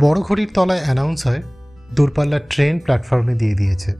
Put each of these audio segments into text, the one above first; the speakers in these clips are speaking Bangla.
বড় ঘড়ির তলায় অ্যানাউন্স হয় দূরপাল্লার ট্রেন প্ল্যাটফর্মে দিয়ে দিয়েছে।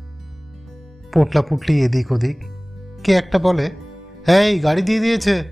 পোটলা পুটলি এদিক ওদিক। কে একটা বলে এই গাড়ি দিয়ে দিয়েছে।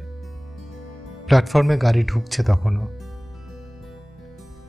প্ল্যাটফর্মে গাড়ি ঢুকছে তখনও।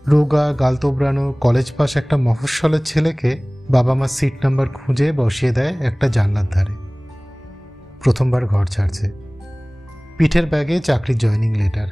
রোগা গালতোবরানো কলেজ পাশ একটা মফস্বলের ছেলেকে বাবা মা সিট নাম্বার খুঁজে বসিয়ে দেয় একটা জানলার ধারে। প্রথমবার ঘর ছাড়ছে। পিঠের ব্যাগে চাকরির জয়নিং লেটার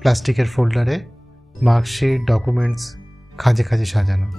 প্লাস্টিকের ফোল্ডারে মার্কশিট ডকুমেন্টস খাঁজে খাঁজে সাজানো।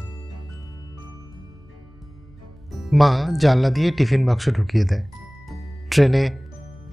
মা জানলা দিয়ে টিফিন বাক্স ঢুকিয়ে দেয়। ট্রেনে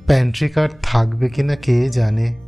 প্যান্ট্রি কার্ড থাকবে কি না কে জানে।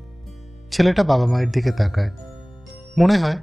ছেলেটা বাবা মায়ের দিকে তাকায়। মনে হয়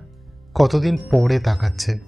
কতদিন পরে তাকাচ্ছে।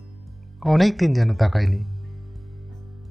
অনেক দিন যেন তাকায়নি।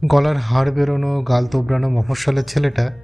গলার হাড় বেরোনো, গাল তোবড়ানো মফস্বলের ছেলেটা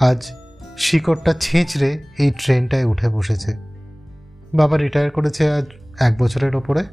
আজ শিকড়টা ছেঁচড়ে এই ট্রেনটায় উঠে বসেছে। বাবা রিটায়ার করেছে আজ এক বছরের ওপরে।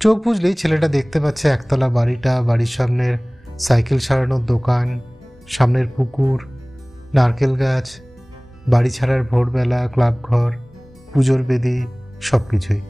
চোখ বুঝলেই ছেলেটা দেখতে পাচ্ছে একতলা বাড়িটা, বাড়ির সামনের সাইকেল সারানোর দোকান, সামনের পুকুর, নারকেল গাছ, বাড়ি ছাড়ার ভোরবেলা, ক্লাব ঘর, পুজোর বেদি সব কিছুই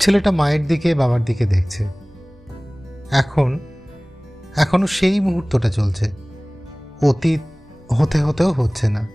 ছেলেটা মায়ের দিকে, বাবার দিকে দেখছে। এখন এখনও সেই মুহূর্তটা চলছে। অতীত হতে হতেও হচ্ছে না।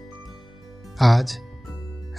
আজ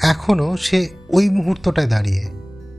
এখনও সে ওই মুহূর্তটায় দাঁড়িয়ে।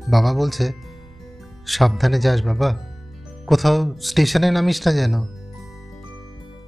বাবা বলছে, সাবধানে যাস বাবা। কোথাও স্টেশনে নামিস না যেন।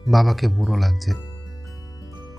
বাবাকে বুড়ো লাগছে।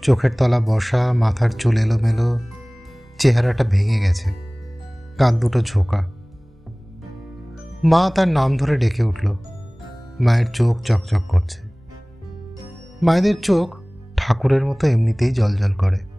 চোখের তলা বসা, মাথার চুল এলোমেলো, চেহারাটা ভেঙে গেছে। কাঁধ দুটো ঝোঁকা। মা তার নাম ধরে ডেকে উঠল। মায়ের চোখ চকচক করছে। মায়েদের চোখ ঠাকুরের মতো এমনিতেই জলজল করে।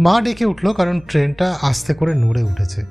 মা ডেকে উঠল কারণ ট্রেনটা আস্তে করে নড়ে উঠেছে।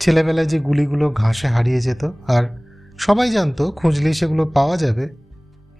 ছেলেবেলায় যে গুলিগুলো ঘাসে হারিয়ে যেত, আর সবাই জানতো খুঁজলেই সেগুলো পাওয়া যাবে,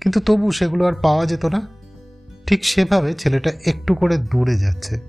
কিন্তু তবু সেগুলো আর পাওয়া যেত না। ঠিক সেভাবে ছেলেটা একটু করে দূরে যাচ্ছে।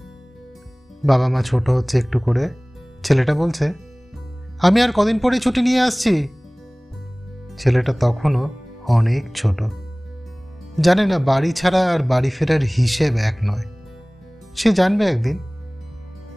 বাবা মা ছোট হচ্ছে একটু করে। ছেলেটা বলছে, আমি আর কদিন পরে ছুটি নিয়ে আসছি। ছেলেটা তখনও অনেক ছোট। জানে না বাড়ি ছাড়া আর বাড়ি ফেরার হিসেব এক নয়। সে জানবে একদিন।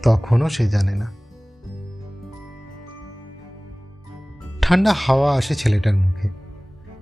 তখনও সে জানে না। ঠান্ডা হাওয়া আসে ছেলেটার মুখে।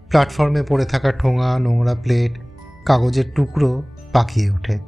প্ল্যাটফর্মে পড়ে থাকা ঠোঙা, নোংরা প্লেট, কাগজের টুকরো পাকিয়ে ওঠে।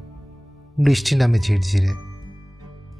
বৃষ্টি নামে ঝিরঝিরে।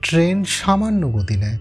ট্রেন সামান্য গতি নেয়।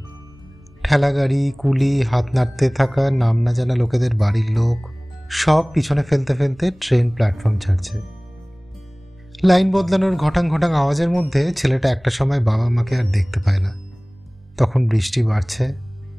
ঠেলাগাড়ি কুলি, হাত নাড়তে থাকা, নাম না জানা লোকেদের বাড়ির লোক, সব পিছনে ফেলতে ফেলতে ট্রেন প্ল্যাটফর্ম ছাড়ছে। লাইন বদলানোর ঘটাং ঘটাং আওয়াজের মধ্যে ছেলেটা একটা সময় বাবা মাকে আর দেখতে পায় না। তখন বৃষ্টি বাড়ছে,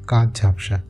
কাঁধ ঝাপসা।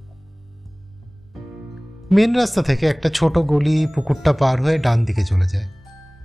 মেন রাস্তা থেকে একটা ছোট গলি পুকুরটা পার হয়ে ডান দিকে চলে যায়।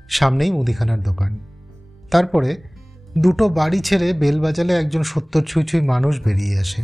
সামনেই মুদিখানার দোকান। তারপরে দুটো বাড়ি ছেড়ে বেল বাজালে একজন সত্তর ছুঁই ছুঁই মানুষ বেরিয়ে আসে।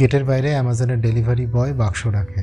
গেটের বাইরে অ্যামাজনের ডেলিভারি বয় বাক্স রাখে।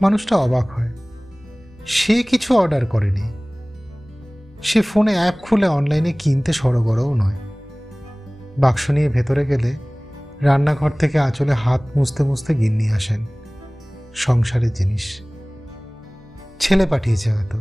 মানুষটা অবাক হয়। সে কিছু অর্ডার করেনি। সে ফোনে অ্যাপ খুলে অনলাইনে কিনতে সড়গড়ও নয়। বাক্স নিয়ে ভেতরে গেলে রান্নাঘর থেকে আঁচলে হাত মুছতে মুছতে গিন্নি আসেন। সংসারের জিনিস। ছেলে পাঠিয়েছে হয়তো,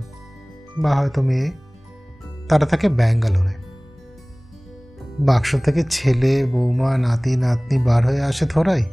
বা হয়তো মেয়ে। তারা থাকে ব্যাঙ্গালোরে। বাক্স থেকে ছেলে, বৌমা, নাতি, নাতনি বার হয়ে আসে থোড়াই।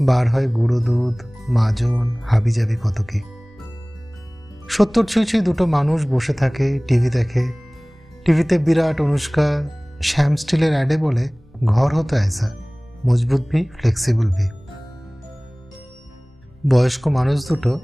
বার হয় গুঁড়ো দুধ, মাজন, হাবিজাবি কত কি সত্তর ছুঁই দুটো মানুষ বসে থাকে, টিভি দেখে। টিভিতে বিরাট অনুষ্কা, শ্যাম স্টিলের অ্যাডে বলে ঘর হতো ऐसा মজবুত ভি ফ্লেক্সিবল ভি। বয়স্ক মানুষ দুটো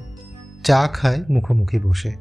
চা খায় মুখোমুখি বসে।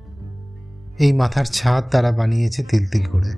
এই মাথার ছাদ তারা বানিয়েছে তিল তিল করে।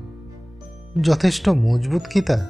যথেষ্ট মজবুত কি তা?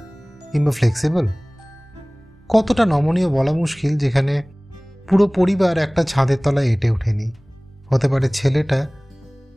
কিংবা ফ্লেক্সিবল কতটা নমনীয় বলা মুশকিল যেখানে পুরো পরিবার একটা ছাদের তলায় এঁটে ওঠেনি। হতে পারে ছেলেটা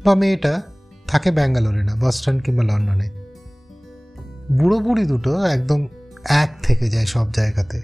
বা মেয়েটা থাকে ব্যাঙ্গালোরে না বস্টন কিংবা লন্ডনে। বুড়ো বুড়ি দুটো একদম এক থেকে যায় সব জায়গাতে।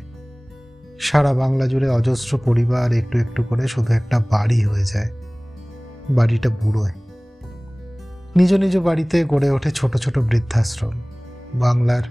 সারা বাংলা জুড়ে অজস্র পরিবার একটু একটু করে শুধু একটা বাড়ি হয়ে যায়। বাড়িটা বুড়োয় নিজ নিজ বাড়িতে গড়ে ওঠে ছোট ছোট বৃদ্ধাশ্রম, বাংলার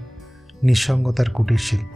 নিঃসঙ্গতার কুটির শিল্প।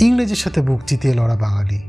ইংরেজের সাথে বুক চিতিয়ে লড়া বাঙালি,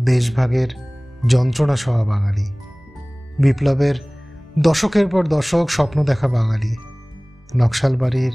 দেশভাগের যন্ত্রণা সহ বাঙালি। বিপ্লবের দশকের পর দশক স্বপ্ন দেখা বাঙালি। নকশালবাড়ির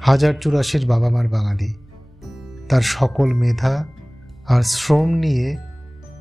হাজার চুরাশির বাবা মার বাঙালি। তার সকল মেধা আর শ্রম নিয়ে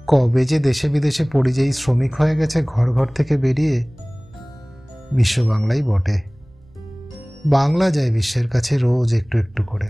কবে যে দেশে বিদেশে পরিযায়ী শ্রমিক হয়ে গেছে ঘর ঘর থেকে বেরিয়ে বিশ্ব বাংলাই বটে। বাংলা যায় বিশ্বের কাছে রোজ একটু একটু করে।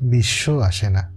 বিশ্ব আসে না।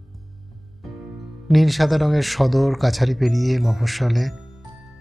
নীল সাদা রঙের সদর কাছারি পেরিয়ে মফস্বলে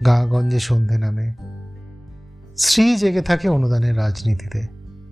গাঁগঞ্জে সন্ধে নামে। স্ত্রী জেগে থাকে অনুদানের রাজনীতিতে।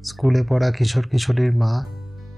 স্কুলে পড়া কিশোর কিশোরীর মা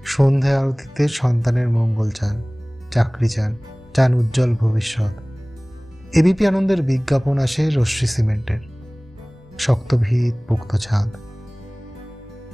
সন্ধে আরতিতে সন্তানের মঙ্গল চান, চাকরি চান চান উজ্জ্বল ভবিষ্যৎ। এবিপি আনন্দের বিজ্ঞাপন আসে রশ্মি সিমেন্টের। শক্ত ভিত, পোক্ত ছাদ।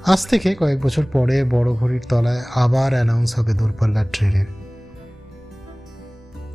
আজ থেকে কয়েক বছর পরে বড় ঘড়ির তলায় আবার অ্যানাউন্স হবে দূরপাল্লার ট্রেনের।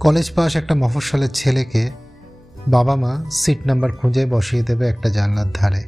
কলেজ পাস একটা মফস্বলের ছেলেকে বাবা মা সিট নাম্বার খুঁজে বসিয়ে দেবে একটা জানলার ধারে।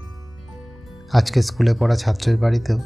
আজকে স্কুলে পড়া ছাত্রের বাড়িতেও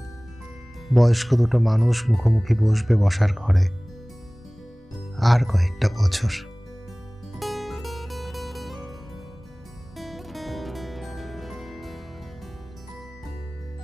বয়স্ক দুটো মানুষ মুখোমুখি বসবে বসার ঘরে। আর কয়েকটা বছর।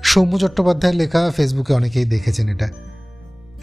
সৌম্য চট্টোপাধ্যায়ের লেখা ফেসবুকে অনেকেই দেখেছেন এটা।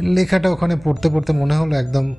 লেখাটা ওখানে পড়তে পড়তে মনে হলো একদম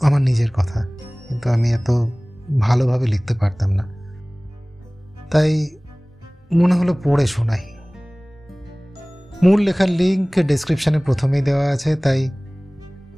আমার নিজের কথা, কিন্তু আমি এত ভালোভাবে লিখতে পারতাম না। তাই মনে হলো পড়ে শোনাই। মূল লেখার লিঙ্ক ডেসক্রিপশানে প্রথমেই দেওয়া আছে, তাই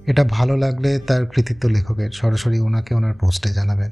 এটা ভালো লাগলে তার কৃতিত্ব লেখকের, সরাসরি ওনাকে ওনার পোস্টে জানাবেন।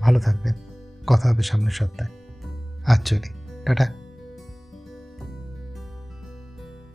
ভালো থাকবেন। কথা হবে সামনের সপ্তাহে। আজ চলি। টাটা।